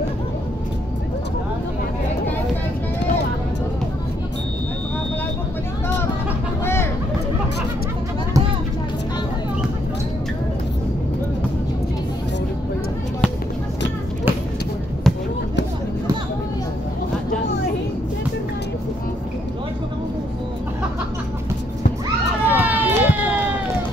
Thank you.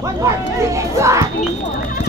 One more.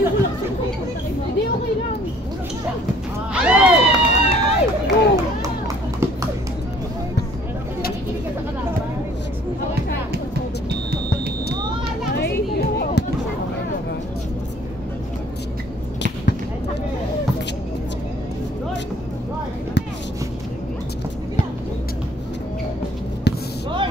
Hindi, okay lang. Ay! Ay!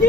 Ako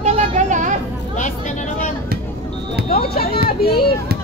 talaga, last. Last ka na naman. Go, Chanabi!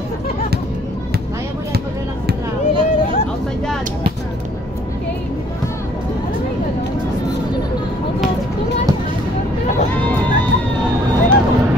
Thank you.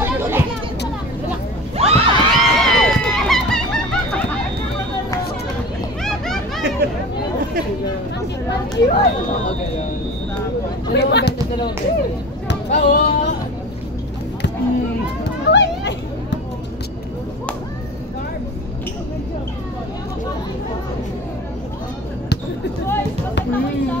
嗯。